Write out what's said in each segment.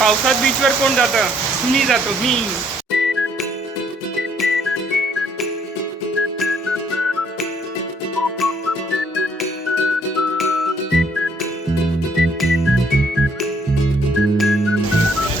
पावसात बीचवर कोण जातं? मी जातो मी.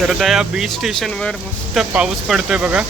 तर आता या बीच स्टेशनवर मस्त पाऊस पडतोय बघा.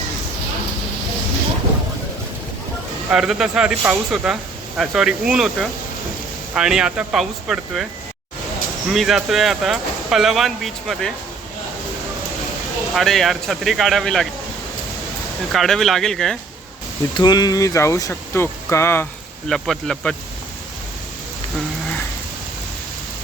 अर्धा तासाआधी पाऊस होता. सॉरी ऊन होतं. आणि आता पाऊस पडतोय. मी जातोय आता पलवान बीचमध्ये अरे यार छत्री काढावी लागेल काढावी लागेल काय? इथून मी जाऊ शकतो का? लपत लपत.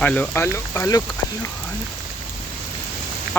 आलो आलो आलो आलो आलो.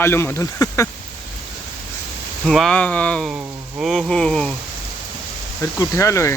आलो मधून. वा हो हो हो. अरे कुठे आलो आहे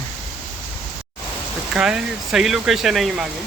काय सही लोकेशन आहे मागे.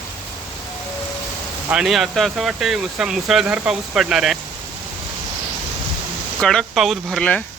आणि आता असं वाटतंय मुसा मुसळधार पाऊस पडणार आहे. कडक पाऊस भरला आहे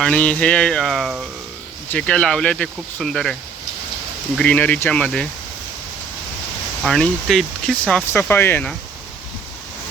आणि हे जे काय लावलंय ते खूप सुंदर आहे. ग्रीनरीच्या मध्ये. आणि ते इतकी साफसफाई आहे ना.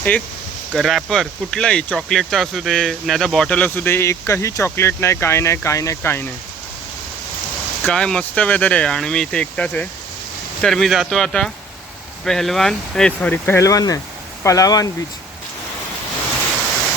एक रॅपर कुठलाही चॉकलेटचा असू दे नाही तर बॉटल असू दे एकही चॉकलेट नाही काय नाही काय नाही काय नाही. काय मस्त वेदर आहे आणि मी इथे एकटाच आहे. तर मी जातो आता पहलवान ए सॉरी पहलवान नाही पलावान बीच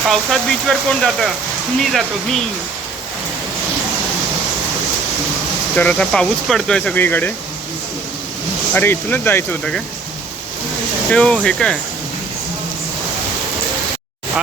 पावसात बीचवर कोण जातं? मी जातो मी. तर आता पाऊस पडतोय सगळीकडे. अरे इथूनच जायचं होतं काय हे हो हे काय?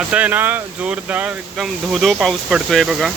आता आहे ना जोरदार एकदम धो धो पाऊस पडतोय बघा.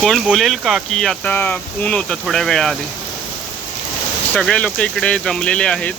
कोण बोलेल का की आता ऊन होतं थोड्या वेळाआधी? सगळे लोक इकडे जमलेले आहेत.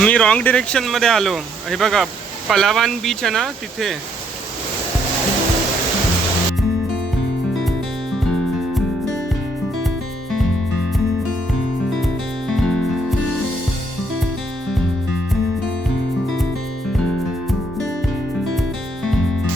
मी रॉंग डिरेक्शनमध्ये आलो. हे बघा पलावान बीच आहे ना तिथे.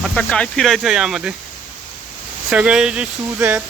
आता काय फिरायचं यामध्ये? सगळे जे शूज आहेत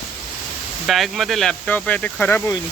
बॅगमध्ये लॅपटॉप आहे ते खराब होईल.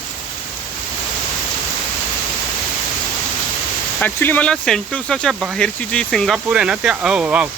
ॲक्च्युली मला सेंटोसाच्या बाहेरची जी सिंगापूर आहे ना ते अ वाव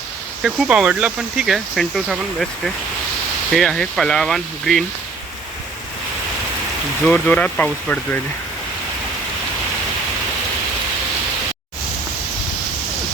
ते खूप आवडलं पण ठीक आहे. सेंटोसा पण बेस्ट आहे. हे आहे पलावान ग्रीन जोर जोरात पाऊस पडतोय ते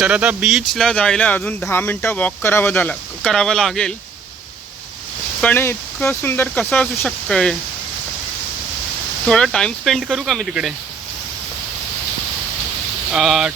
तर आता बीचला जायला अजून दहा मिनटं वॉक करावं झाला करावं लागेल. पण इतकं सुंदर कसं असू शकतं थोडं टाईम स्पेंड करू का मी तिकडे?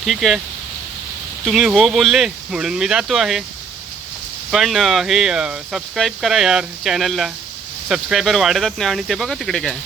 ठीक आहे. तुम्ही हो बोलले म्हणून मी जातो आहे. पण हे सबस्क्राईब करा यार चॅनलला सबस्क्रायबर वाढतच नाही आणि ते बघा तिकडे काय.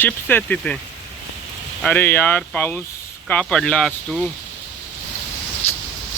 शिप्स आहेत तिथे. अरे यार पाऊस का पडला आज तू?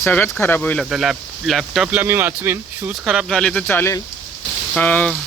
सगळंच खराब होईल आता. लॅप लॅपटॉपला मी वाचवीन. शूज खराब झाले तर चालेल.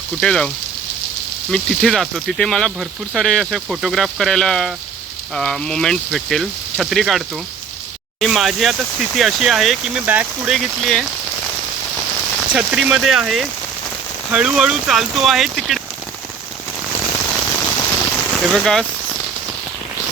कुठे जाऊ? मी तिथे जातो. तिथे मला भरपूर सारे असे फोटोग्राफ करायला मुमेंट्स भेटतील छत्री काढतो. आणि माझी आता स्थिती अशी आहे की मी बॅग पुढे घेतली आहे. छत्रीमध्ये आहे. हळूहळू चालतो आहे तिकडे. हे बघा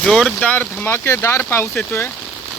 जोरदार धमाकेदार पाऊस येतोय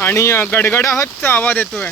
आणि गडगडाहटचा आवाज येतोय.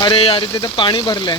अरे यार तिथं पाणी पाणी भरलंय.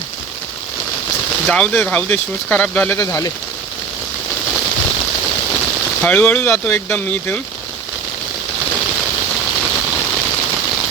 जाऊ दे राहू दे शूज खराब झाले तर झाले. हळूहळू जातो एकदम मी इथून.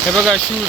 हे बघा शूज.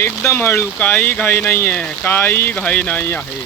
एकदम हळू काही घाई नाही आहे काही घाई नाही आहे.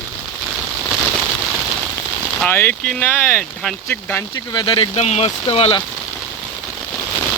आहे की नाही? ढांचिक ढांचिक वेदर एकदम मस्त वाला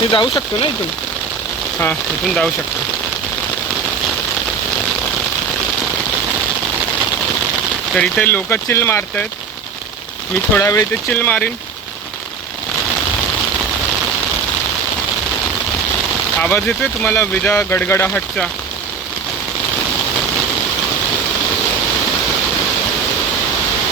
ते जाऊ शकतो ना इथून? हां इथून जाऊ शकतो. तर इथे लोक चिल मारत आहेत मी थोडा वेळ इथे चिल मारीन. आवाज येतोय तुम्हाला? विजा गडगडाहटचा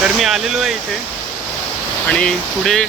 तर मी आलेलो आहे इथे. आणि पुढे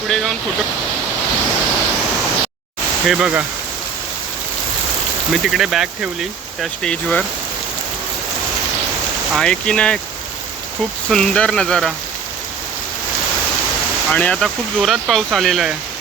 पुढे जाऊन फोटो हे बघा. मी तिकडे बॅग ठेवली त्या स्टेजवर. आहे की नाही? खूप सुंदर नजारा. आणि आता खूप जोरात पाऊस आलेला आहे.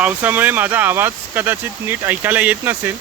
पावसामुळे माझा आवाज कदाचित नीट ऐकायला येत नसेल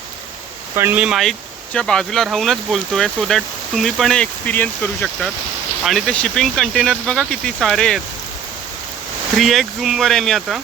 पण मी माईकच्या बाजूला राहूनच बोलतो आहे सो दॅट तुम्ही पण हे एक्सपिरियन्स करू शकतात. आणि ते शिपिंग कंटेनर्स बघा किती सारे आहेत. थ्री एक्स झूमवर आहे मी आता.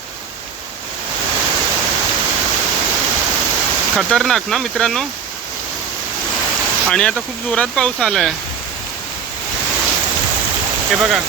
खतरनाक ना मित्रांनो? आणि आता खूप जोरात पाऊस आला आहे हे बघा.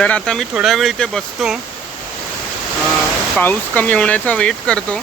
तर आता मी थोडा वेळ इथे बसतो. पाऊस कमी होण्याचा वेट करतो.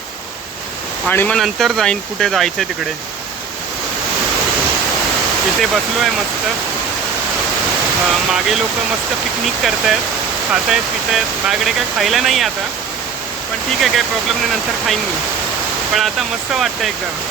आणि मग नंतर जाईन कुठे जायचं आहे तिकडे. इथे बसलो आहे मस्त मागे लोक मस्त पिकनिक करत आहेत खात आहेत पित आहेत माझ्याकडे काय खायला नाही आता. पण ठीक आहे काही प्रॉब्लेम नाही नंतर खाईन मी. पण आता मस्त वाटतं एकदम.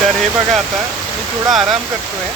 तर हे बघा आता. थोडा आराम करतोय.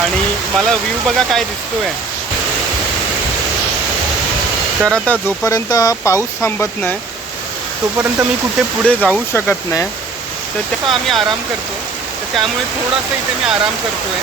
आणि मला व्ह्यू बघा काय दिसतोय. तर आता जोपर्यंत हा पाऊस थांबत नाही तोपर्यंत मी कुठे पुढे जाऊ शकत नाही. तर त्याचा आम्ही आराम करतो. तर त्यामुळे थोडासा इथे मी आराम करतोय.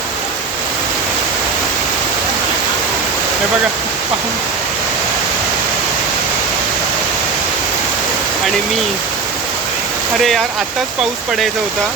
हे बघा पाऊस. आणि मी अरे यार आत्ताच पाऊस पडायचा होता.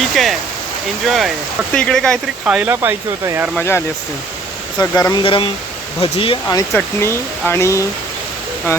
ठीक आहे. एन्जॉय फक्त इकडे काहीतरी खायला पाहिजे होतं यार मजा आली असते. असं गरम गरम भजी आणि चटणी आणि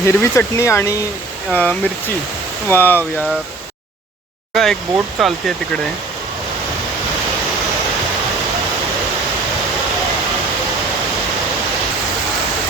हिरवी चटणी आणि मिरची. वाव यार. बघा, एक बोट चालते तिकडे.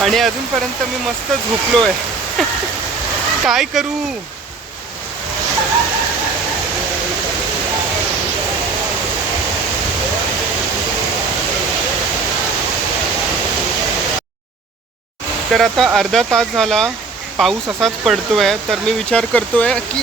आणि अजूनपर्यंत मी मस्त झोपलो आहे काय करू? तर आता अर्धा तास झाला. पाऊस असाच पडतो आहे तर मी विचार करतो आहे की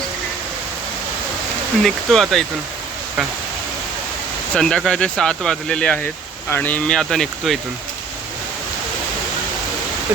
निघतो आता इथून. संध्याकाळचे सात वाजलेले आहेत आणि मी आता निघतो इथून.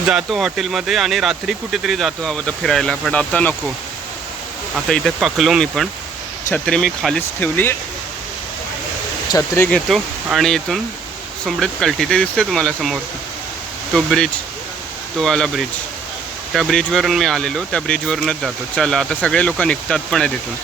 जातो हॉटेलमध्ये आणि रात्री कुठेतरी जातो हवं तर फिरायला पण आता नको. आता इथे पकलो मी पण. छत्री मी खालीच ठेवली. छत्री घेतो आणि इथून सुंबडीत कलटी. ते दिसते तुम्हाला समोर. तो ब्रिज तो वाला ब्रिज त्या ब्रिजवरून मी आलेलो. त्या ब्रिजवरूनच जातो. चला आता सगळे लोक निघतात पण आहे तिथून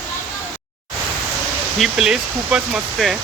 ही प्लेस खूपच मस्त आहे.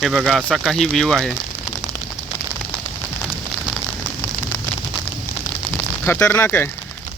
हे बघा असा काही व्ह्यू आहे. खतरनाक आहे.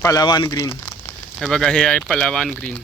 पलावान ग्रीन हे बघा हे आहे पलावान ग्रीन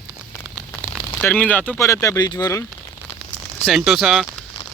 तर मी जातो परत त्या ब्रिजवरून सेंटोसा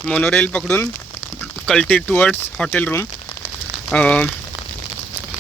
मोनोरेल पकडून कल्टी टुवर्ड्स हॉटेल रूम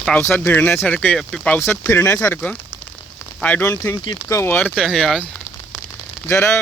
पावसात भिडण्यासारखं पावसात फिरण्यासारखं. आय डोंट थिंक इतकं वर्थ आहे आज जरा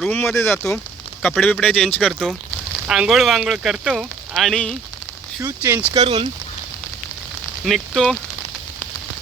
रूममध्ये जातो. कपडे बिपडे चेंज करतो. आंघोळ वांघोळ करतो आणि शूज चेंज करून निघतो.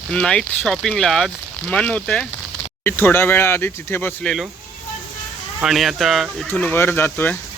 नाईट शॉपिंगला आज. मन होतं आहे मी थोडा वेळा आधी तिथे बसलेलो. आणि आता इथून वर जातो आहे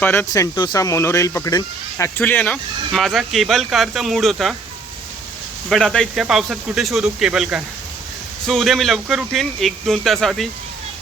परत सेंटोसा मोनोरेल पकडेन. ॲक्च्युली आहे ना माझा केबल कारचा मूड होता. बट आता इतक्या पावसात कुठे शोधू केबल कार? सो उद्या मी लवकर उठेन एक दोन तास आधी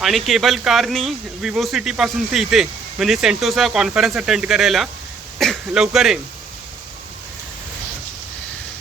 आणि केबल कारनी विवो सिटीपासून ते इथे म्हणजे सेंटोसा कॉन्फरन्स अटेंड करायला लवकर येईन.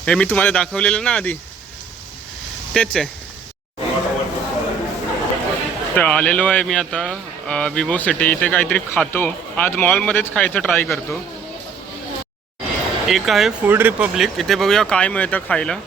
हे मी तुम्हाला दाखवलेलं ना आधी. तेच आहे. तर आलेलो आहे मी आता विवो सिटी. इथे काहीतरी खातो. आज मॉलमध्येच खायचं ट्राय करतो. एक आहे फूड रिपब्लिक. इथे बघूया काय मिळतं खायला.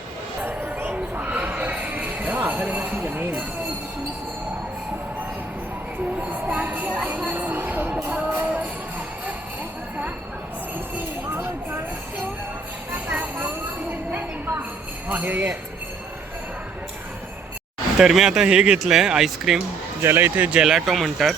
तर मी आता हे घेतलं आहे आईस्क्रीम ज्याला इथे जेलॅटो म्हणतात.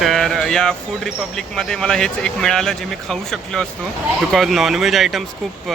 तर या फूड रिपब्लिकमध्ये मला हेच एक मिळालं जे मी खाऊ शकलो असतो. बिकॉज नॉनव्हेज आयटम्स खूप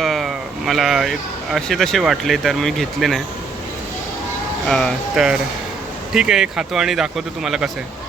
मला एक असे तसे वाटले तर मी घेतले नाही. तर ठीक आहे खातो आणि दाखवतो तुम्हाला कसं आहे.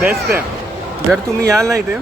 बेस्ट आहे. जर तुम्ही याल नाही ते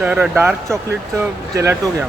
तर डार्क चॉकलेटचं जेलॅटो घ्या.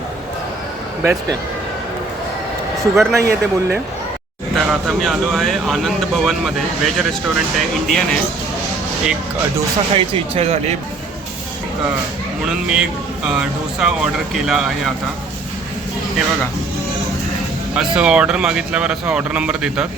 बेस्ट आहे. शुगर नाही आहे ते बोलले. तर आता मी आलो आहे आनंद भवनमध्ये. व्हेज रेस्टॉरंट आहे इंडियन आहे. एक डोसा खायची इच्छा झाली. म्हणून मी एक डोसा ऑर्डर केला आहे आता. हे बघा. असं ऑर्डर मागितल्यावर असं ऑर्डर नंबर देतात.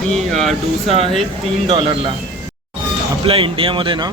मी डोसा आहे तीन डॉलरला आपल्या इंडियामध्ये ना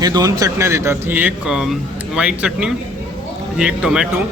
हे दोन चटण्या देतात. ही एक व्हाईट चटणी ही एक टोमॅटो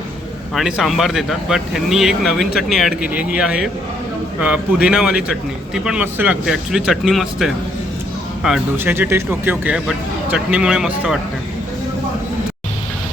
आणि सांबार देतात. बट ह्यांनी एक नवीन चटणी ॲड केली आहे. ही आहे पुदिनावाली चटणी. ती पण मस्त लागते. ॲक्च्युली चटणी मस्त आहे. हां डोश्याची टेस्ट ओके ओके आहे बट चटणीमुळे मस्त वाटते.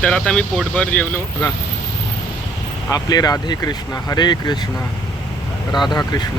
तर आता मी पोटभर जेवलो. बघा. आपले राधे कृष्ण हरे कृष्ण राधा कृष्ण.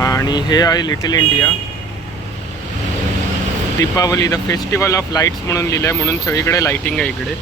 आणि हे आहे little India Deepavali the festival of lights म्हणून लिहिलं आहे म्हणून सगळीकडे लाईटिंग आहे इकडे.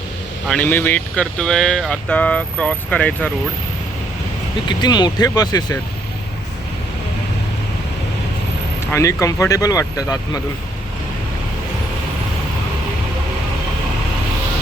आणि मी वेट करतो आहे आता क्रॉस करायचा रोड हे किती मोठे बसेस आहेत. आणि कम्फर्टेबल वाटतात आतमधून.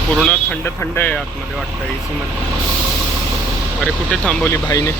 पूर्ण थंड थंड आहे आतमध्ये वाटतं ए सीमध्ये अरे कुठे थांबवली भाईने?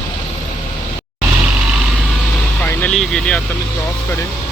फायनली गेली आता मी क्रॉस करेन.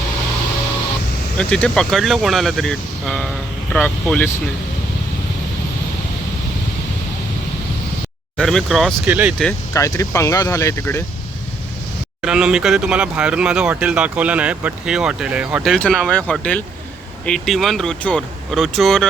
तिथे पकडलं कोणाला तरी ट्रक पोलिसने? तर मी क्रॉस केलं इथे. काहीतरी पंगा झाला आहे तिकडे. मित्रांनो मी कधी तुम्हाला बाहेरून माझं हॉटेल दाखवलं नाही बट हे हॉटेल आहे. हॉटेलचं नाव आहे hotel eighty one Rochor. Rochor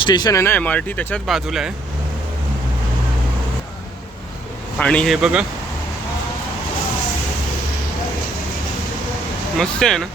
station आहे ना एम आर टी त्याच्याच बाजूला आहे. आणि हे बघा. मस्त आहे ना?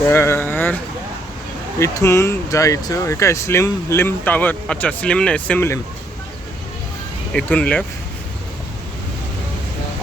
तर इथून जायचं हे काय स्लिम लिम टावर? अच्छा स्लिम नाही सिम लिम. इथून लेफ्ट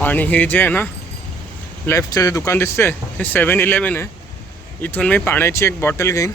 आणि हे जे आहे ना लेफ्टचं जे दुकान दिसते हे सेवन इलेवन आहे. इथून मी पाण्याची एक बॉटल घेईन.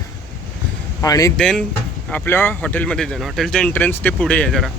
आणि देन आपल्या हॉटेलमध्ये जाईन. हॉटेलचं एंट्रन्स ते पुढे आहे जरा.